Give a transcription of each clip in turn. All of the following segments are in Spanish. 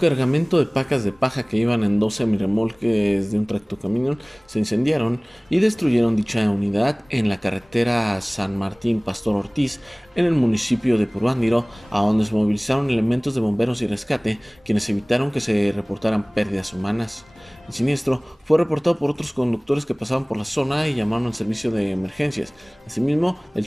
cargamento de pacas de paja que iban en 12 semirremolques de un tractocamión se incendiaron y destruyeron dicha unidad en la carretera San Martín Pastor Ortiz en el municipio de Purbándiro, a donde se movilizaron elementos de bomberos y rescate, quienes evitaron que se reportaran pérdidas humanas. El siniestro fue reportado por otros conductores que pasaban por la zona y llamaron al servicio de emergencias. Asimismo, el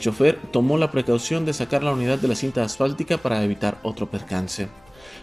chofer tomó la precaución de sacar la unidad de la cinta asfáltica para evitar otro percance.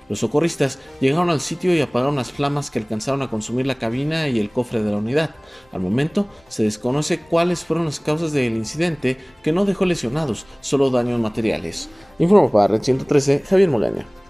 Los socorristas llegaron al sitio y apagaron las flamas que alcanzaron a consumir la cabina y el cofre de la unidad. Al momento se desconoce cuáles fueron las causas del incidente que no dejó lesionados, solo daños materiales. Informo para Red 113, Javier Molaña.